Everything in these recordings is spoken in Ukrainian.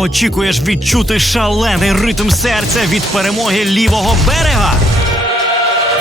Очікуєш відчути шалений ритм серця від перемоги лівого берега?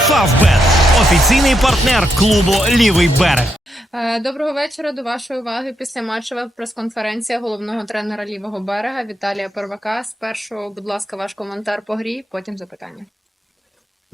Фавбет офіційний партнер клубу Лівий берег. Е, Доброго вечора. До вашої уваги після матчева прес-конференція головного тренера лівого берега Віталія Первака. Спершу, будь ласка, ваш коментар по грі, потім запитання.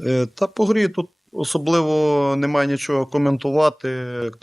Е, Та по грі тут особливо немає нічого коментувати.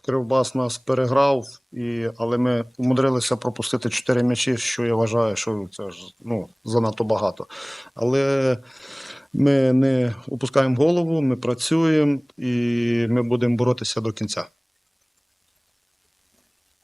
Кривбас нас переграв, і, але ми умудрилися пропустити 4 м'ячі, що я вважаю, що це ж ну, занадто багато. Але ми не опускаємо голову, ми працюємо і ми будемо боротися до кінця.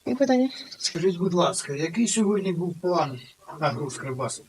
І питання. Скажіть, будь ласка, який сьогодні був план на гру з Кривбасом?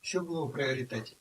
Що було в пріоритеті?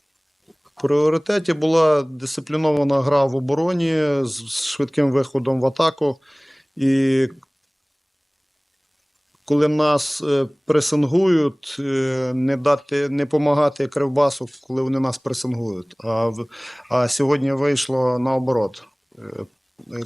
Пріоритеті була дисциплінована гра в обороні з швидким виходом в атаку. І коли нас е, пресингують, е, не дати, не допомагати Кривбасу, коли вони нас пресингують. А, а сьогодні вийшло наоборот. Е,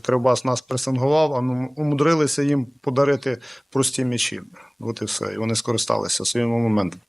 Кривбас нас пресингував, а ми умудрилися їм подарити прості м'ячі. От і все. І вони скористалися своїм моментом.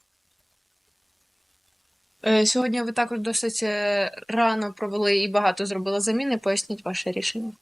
Е, Сьогодні ви також досить е, рано провели і багато зробили заміни. Поясніть ваше рішення.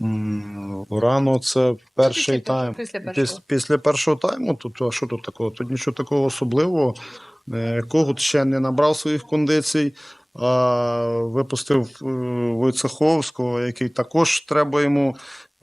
М, Рано це перший Після тайм. після Після, першого. після першого тайму, тут а що тут такого? Тут нічого такого особливого. Е, Когут ще не набрав своїх кондицій, а випустив е, Войцеховського, який також треба йому.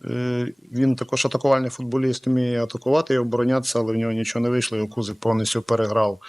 е, Він також атакувальний футболіст, вміє атакувати і оборонятися, але в нього нічого не вийшло, його Кузик повністю переграв.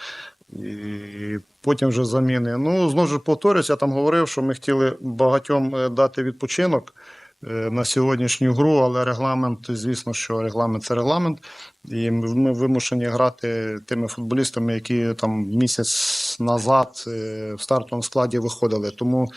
І потім вже заміни. Ну, знову ж повторюсь, я там говорив, що ми хотіли багатьом е, дати відпочинок е, на сьогоднішню гру, але регламент, звісно, що регламент це регламент. І ми вимушені грати тими футболістами, які там місяць назад е, в стартовому складі виходили. Тому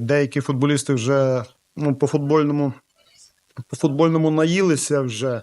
деякі футболісти вже ну, по футбольному, по футбольному наїлися вже.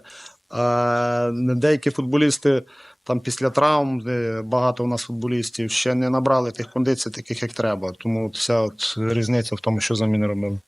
А деякі футболісти там після травм, багато у нас футболістів, ще не набрали тих кондицій, таких як треба. Тому вся от різниця в тому, що заміни робили.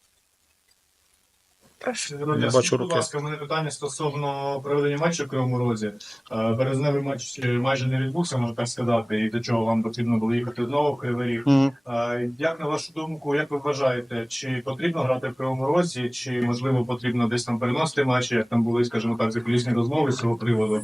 Прошу. Не бачу скажіть, будь ласка, у мене питання стосовно проведення матчу в Кривому Розі. Е, Березневий матч майже не відбувся, можна так сказати, і до чого вам потрібно було їхати знову в Кривий Ріг. Мгм. Е, Як на вашу думку, як ви вважаєте, чи потрібно грати в Кривому Розі, чи можливо потрібно десь там переносити матчі, як там були, скажімо так, закулісні розмови з цього приводу?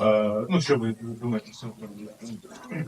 Е, Ну що ви думаєте з цього приводу?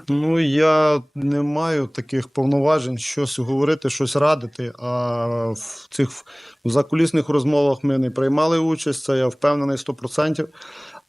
Ну, я не маю таких повноважень щось говорити, щось радити. А в цих закулісних розмовах ми не приймали участь, це я впевнений 100%.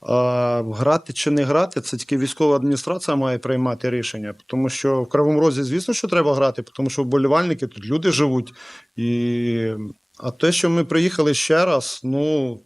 А грати чи не грати, це тільки військова адміністрація має приймати рішення. Тому що в Кривому Розі, звісно, що треба грати, тому що вболівальники тут люди живуть. І... А те, що ми приїхали ще раз, ну.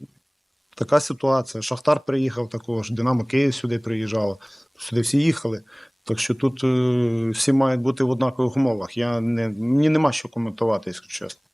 Така ситуація. Шахтар приїхав також, Динамо Київ сюди приїжджало. Сюди всі їхали. Так що тут е, всі мають бути в однакових умовах. Я не, мені нема що коментувати, якщо чесно.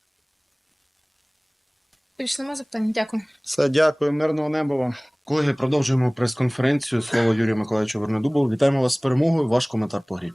Більше нема запитань. Дякую. Все, дякую, мирного неба вам. Колеги, продовжуємо прес-конференцію. Слово Юрію Миколаївичу Вернедубову. Вітаємо вас з перемогою. Ваш коментар по грі.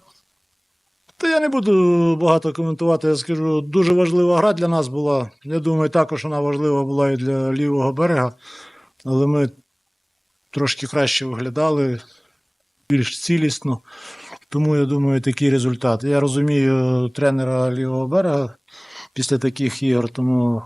Та я не буду багато коментувати. Я скажу, дуже важлива гра для нас була. Я думаю, також вона важлива була і для лівого берега. Але ми трошки краще виглядали, більш цілісно. Тому я думаю, такий результат. Я розумію тренера лівого берега після таких ігор, тому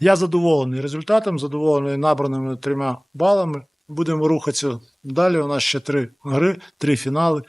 я задоволений результатом, задоволений набраними трьома балами. Будемо рухатися далі. У нас ще три гри, три фінали.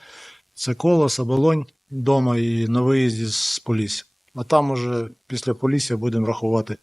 Це Колос, Оболонь вдома і на виїзді з Полісся. А там уже після Полісся будемо рахувати,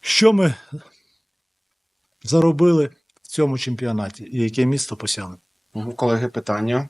що ми заробили в цьому чемпіонаті і яке місто посягнемо. Мгм, Колеги, питання.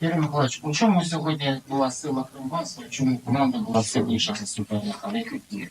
Юрій Миколаївич, у чому сьогодні була сила Кривбасу, чому команда була сильніша за суперника? На яких діях?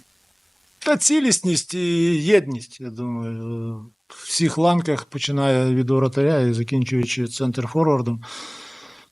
Та цілісність і єдність, я думаю, в всіх ланках, починає від воротаря і закінчуючи центр форвардом.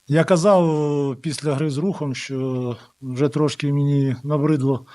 Я казав після гри з рухом, що вже трошки мені набридло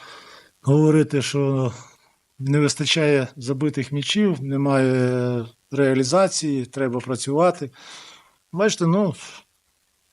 говорити, що не вистачає забитих м'ячів, немає реалізації, треба працювати. Бачите, ну,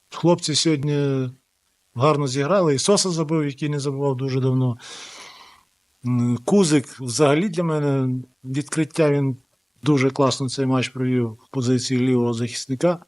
хлопці сьогодні гарно зіграли. І Соса забив, який не забував дуже давно. Кузик взагалі для мене відкриття він дуже класно цей матч провів в позиції лівого захисника,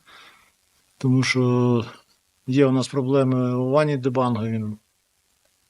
тому що є у нас проблеми у Вані Дебанго. Він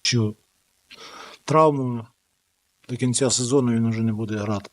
що травму до кінця сезону він вже не буде грати.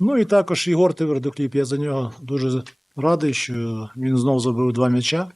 Ну і також Ігор Твердокліп. Я за нього дуже радий, що він знов забив два м'яча.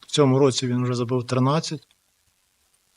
В цьому році він вже забив 13.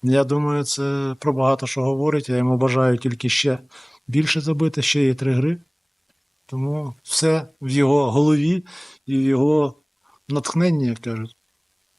Я думаю, це про багато що говорить. Я йому бажаю тільки ще більше забити, ще є три гри. Тому все в його голові і в його натхненні, як кажуть.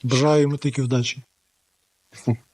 Бажаю йому тільки вдачі.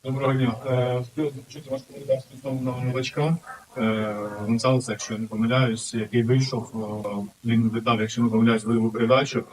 Доброго дня. Е, почути ваш коментар стосовно новачка е, Гонсалеса, якщо я не помиляюсь, який вийшов. е, Він віддав, якщо не помиляюсь, велику передачу. Е,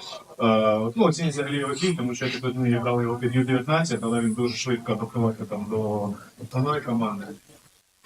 Ну, оцінює взагалі його хід, тому що тут ми грали його під Ю-19, але він дуже швидко доходить там до основної команди.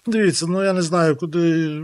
Дивіться, ну я не знаю, куди.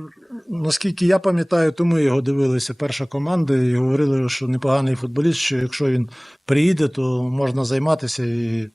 Наскільки я пам'ятаю, то ми його дивилися, перша команда, і говорили, що непоганий футболіст, що якщо він приїде, то можна займатися. І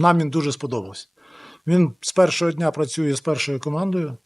нам він дуже сподобався. Він з першого дня працює з першою командою,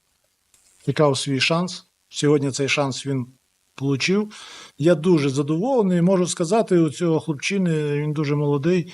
чекав свій шанс. Сьогодні цей шанс він отримав. Я дуже задоволений. Можу сказати, у цього хлопчини він дуже молодий.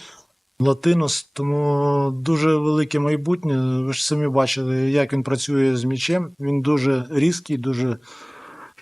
Латинос, тому дуже велике майбутнє. Ви ж самі бачили, як він працює з м'ячем. Він дуже різкий, дуже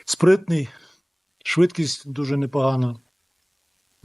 спритний, швидкість дуже непогана.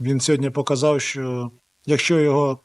Він сьогодні показав, що якщо його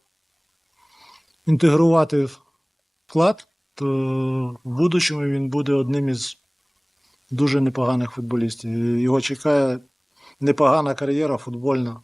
інтегрувати вклад, то в будущому він буде одним із дуже непоганих футболістів. Його чекає непогана кар'єра футбольна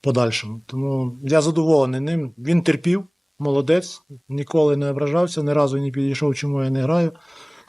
подальшому. Тому я задоволений ним. Він терпів, молодець, ніколи не ображався, ні разу не підійшов, чому я не граю.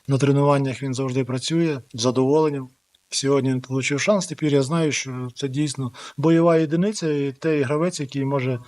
На тренуваннях він завжди працює з задоволенням. Сьогодні він отримав шанс. Тепер я знаю, що це дійсно бойова єдиниця і той гравець, який може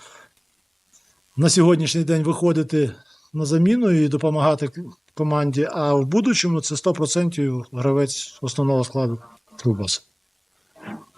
на сьогоднішній день виходити на заміну і допомагати команді. А в будущому це 100% гравець основного складу Трубаса.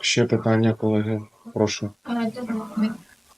Ще питання, колеги. Прошу.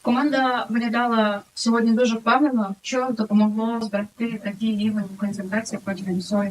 Команда виглядала сьогодні дуже впевнено, що допомогло зберегти такий рівень концентрації протягом всього.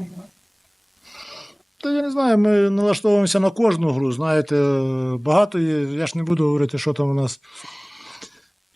Та я не знаю, ми налаштовуємося на кожну гру. Знаєте, багато є. Я ж не буду говорити, що там у нас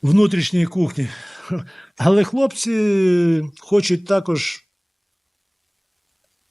в внутрішній кухні. Але хлопці хочуть також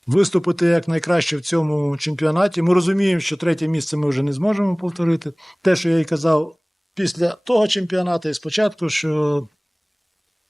виступити як найкраще в цьому чемпіонаті. Ми розуміємо, що третє місце ми вже не зможемо повторити. Те, що я і казав після того чемпіонату і спочатку, що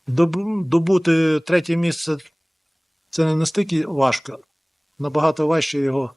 добути третє місце це не настільки важко набагато важче його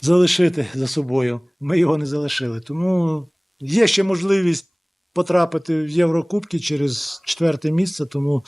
залишити за собою. Ми його не залишили. Тому є ще можливість потрапити в Єврокубки через четверте місце. Тому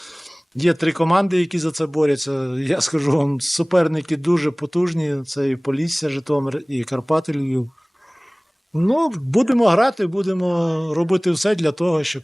є три команди, які за це борються. Я скажу вам, суперники дуже потужні. Це і Полісся, Житомир, і Карпати Львів. Ну, будемо грати, будемо робити все для того, щоб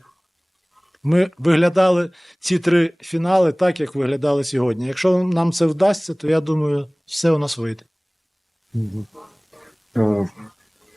ми виглядали ці три фінали так, як виглядали сьогодні. Якщо нам це вдасться, то я думаю, все у нас вийде.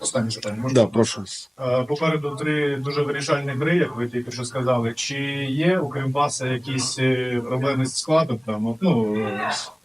Останнє питання. можна? Да, прошу. Е, Попереду три дуже вирішальні гри, як ви тільки що сказали. Чи є у Кривбаса якісь е, проблеми з складом? Там ну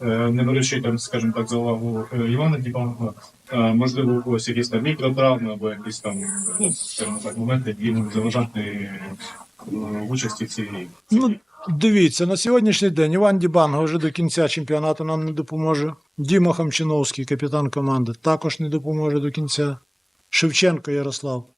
е, не беручи там, скажімо так, за увагу Івана Дібанова, е, можливо, у когось якісь там мікротравми або якісь там ну, скажімо так, моменти, які можуть заважати участі в цій грі. Ну, дивіться, на сьогоднішній день Іван Дібанго вже до кінця чемпіонату нам не допоможе. Діма Хамчиновський, капітан команди, також не допоможе до кінця. Шевченко Ярослав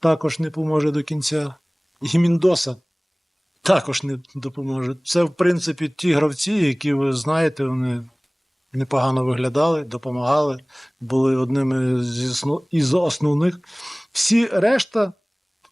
також не поможе до кінця. І Міндоса також не допоможе. Це, в принципі, ті гравці, які ви знаєте, вони непогано виглядали, допомагали, були одними із основних. Всі решта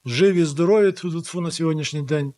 живі, здорові тьфу-тьфу на сьогоднішній день.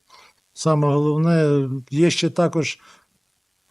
Саме головне, є ще також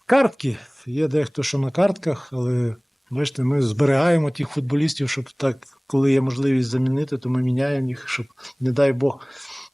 картки. Є дехто, що на картках, але бачите, ми зберігаємо тих футболістів, щоб так, коли є можливість замінити, то ми міняємо їх, щоб, не дай Бог,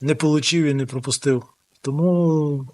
не получив і не пропустив. Тому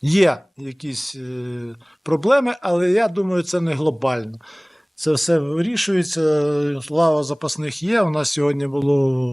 є якісь е, проблеми, але я думаю, це не глобально. Це все вирішується. Лава запасних є. У нас сьогодні було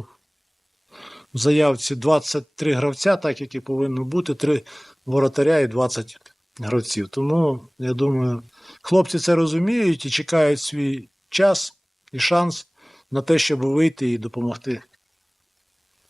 в заявці 23 гравця, так як і повинно бути, 3 воротаря і 20 гравців. Тому я думаю, хлопці це розуміють і чекають свій час і шанс на те, щоб вийти і допомогти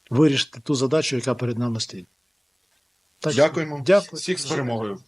вирішити ту задачу, яка перед нами стоїть. Так, Дякуємо. Дякую. Всіх з перемогою.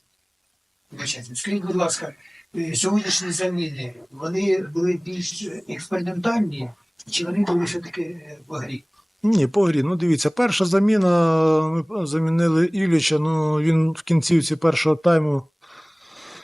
Скажіть, будь ласка, е, сьогоднішні заміни, вони були більш експериментальні, чи вони були все-таки е, по грі? Ні, по грі. Ну дивіться, перша заміна. Ми замінили Ілліча. Ну він в кінцівці першого тайму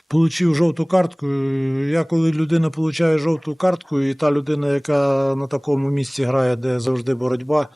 отримав жовту картку. Я коли людина отримує жовту картку, і та людина, яка на такому місці грає, де завжди боротьба,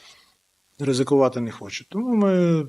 ризикувати не хоче. Тому ми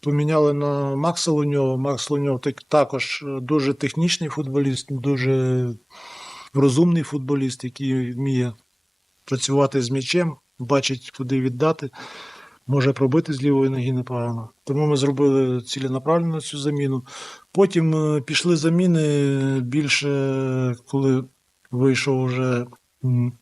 поміняли на Макса Луньова. Макс Луньов також дуже технічний футболіст, дуже розумний футболіст, який вміє працювати з м'ячем, бачить, куди віддати, може пробити з лівої ноги непогано. Тому ми зробили ціленаправленно цю заміну. Потім е, пішли заміни більше, коли вийшов вже м,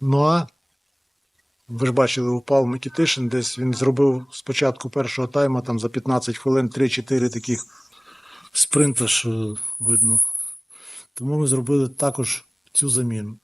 Ноа. Ви ж бачили, упав Микітишин, десь він зробив спочатку першого тайма там за 15 хвилин 3-4 таких спринта, що видно. Тому ми зробили також цю заміну.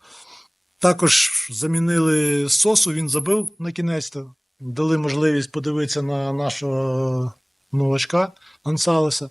Також замінили Сосу, він забив на кінець. Дали можливість подивитися на нашого новачка Ансалеса,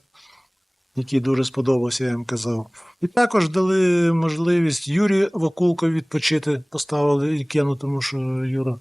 який дуже сподобався, я їм казав. І також дали можливість Юрі Вакулко відпочити, поставили Ікену, тому що Юра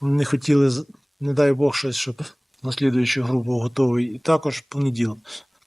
не хотіли, не дай Бог, щось, щоб на слідуючу гру був готовий. І також понеділок,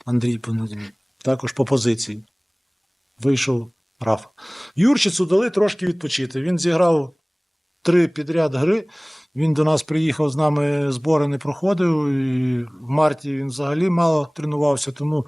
Андрій понеділок, також по позиції. Вийшов Рафа. Юрчицу дали трошки відпочити. Він зіграв три підряд гри. Він до нас приїхав з нами збори не проходив. І в марті він взагалі мало тренувався. Тому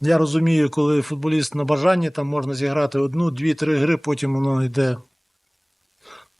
я розумію, коли футболіст на бажанні, там можна зіграти одну, дві, три гри, потім воно йде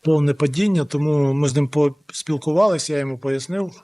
повне падіння. Тому ми з ним поспілкувалися, я йому пояснив.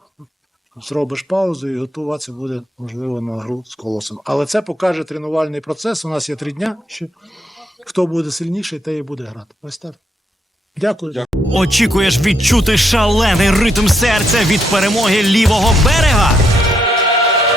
Зробиш паузу і готуватися буде, можливо, на гру з колосом. Але це покаже тренувальний процес. У нас є три дня. Хто буде сильніший, той і буде грати. Ось так. Дякую. Очікуєш відчути шалений ритм серця від перемоги лівого берега?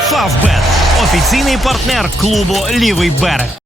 Фавбет офіційний партнер клубу Лівий берег.